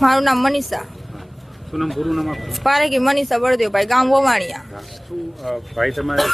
મારું નામ મનીષા. શું નામ પૂરું નામ આપનું? મનીષા બળદેવભાઈ ગામ વવાણિયા. ભાઈ તમારે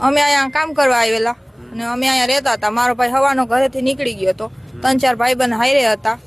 અમે અહીંયા કામ કરવા આવેલા અને અમે અહીંયા રહેતા હતા. મારો ભાઈ હવાનો ઘરેથી નીકળી ગયો હતો. ત્રણ ચાર ભાઈ બંધ હારે હતા.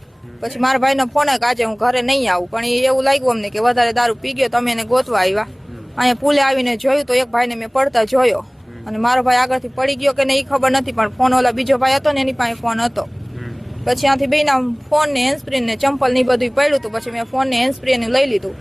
પછી મારા ભાઈનો ફોન કે આજે હું ઘરે નહીં આવું પણ એ એવું લાગ્યું અમને કે વધારે દારૂ પી ગયો તો અમે એને ગોતવા આવ્યા અહીંયા પુલે આવીને જોયું તો એક ભાઈને મેં પડતા જોયો. અને મારો ભાઈ આગળથી પડી ગયો કે નહીં એ ખબર નથી પણ ફોન ઓલા બીજો ભાઈ હતો ને એની પાસે ફોન હતો. પછી ત્યાંથી બેના ફોન ને હેન્ડસ્પ્રી ને ચંપલ ને બધું પડ્યું હતું પછી મેં ફોન ને હેન્ડસ્પ્રી ને લઈ લીધું.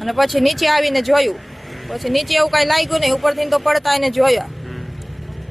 અને પછી નીચે આવીને જોયું. પછી નીચે એવું કાંઈ લાગ્યું નહીં. ઉપરથી તો પડતા એને જોયા.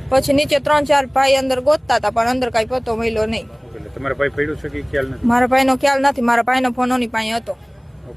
પછી નીચે ત્રણ ચાર ભાઈ અંદર ગોતતા હતા પણ અંદર કાંઈ પતો મળ્યો નહીં. તમારા ભાઈ પડ્યું છે કે ખ્યાલ નથી? મારા ભાઈનો ખ્યાલ નથી. મારા ભાઈનો ફોન ઓની પાસે હતો.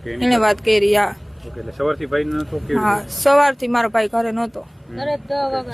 એને વાત કરી હા. ઓકે એટલે સવારથી ભાઈ નતો કે હા સવારથી મારો ભાઈ ઘરે નહોતો.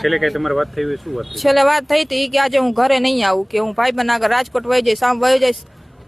છેલ્લે કઈ તમારી વાત થઈ હોય શું વાત થઈ? છેલ્લે વાત થઈ હતી કે આજે હું ઘરે નહીં આવું કે હું ભાઈ આગળ રાજકોટ વહી જઈશ આમ વહી જઈશ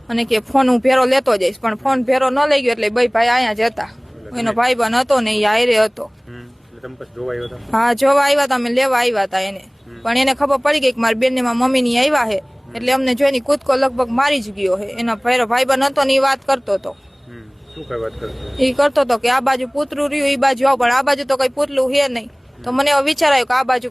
અને કે ફોન હું ભેરો લેતો જઈશ પણ ફોન ભેરો ન લઈ ગયો એટલે બે ભાઈ અહીંયા જ હતા. એનો ભાઈ બન હતો ને એ આયરે હતો. હમ. એટલે તમે પછી જોવા આવ્યા હતા? હા જોવા આવ્યા હતા અમે લેવા આવ્યા હતા એને. પણ એને ખબર પડી ગઈ કે મારી બેન ને મારી મમ્મી ની આવ્યા છે એટલે અમને જોઈને કૂદકો લગભગ મારી જ ગયો છે. એના ભાઈ બન હતો ને એ વાત કરતો હતો. હમ. શું કઈ વાત કરશો? એ કરતો હતો કે આ બાજુ પૂતરું રહ્યું એ બાજુ આવ પણ આ બાજુ તો કઈ પૂતલું છે નહીં. તો મને એવો વિચાર આવ્યો કે આ બાજુ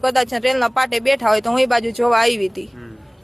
કદાચ રેલના પાટે બેઠા હોય તો હું એ બાજુ જોવા આવી હતી.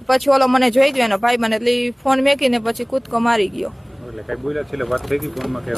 પછી ઓલો મને જોઈ ગયો એનો ભાઈ મને એટલે ફોન મેકીને પછી કૂદકો મારી ગયો.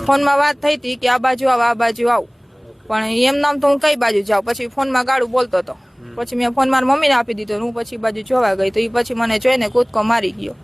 ફોનમાં કે? વાત થઈ હતી કે આ બાજુ આવ આ બાજુ આવ. પણ એમ નામ તો હું કઈ બાજુ જાઉં? પછી ફોનમાં ગાડું બોલતો હતો પછી મેં ફોન મારી મમ્મીને આપી દીધો હું પછી બાજુ જોવા ગઈ તો એ પછી મને જોઈને કૂદકો મારી ગયો.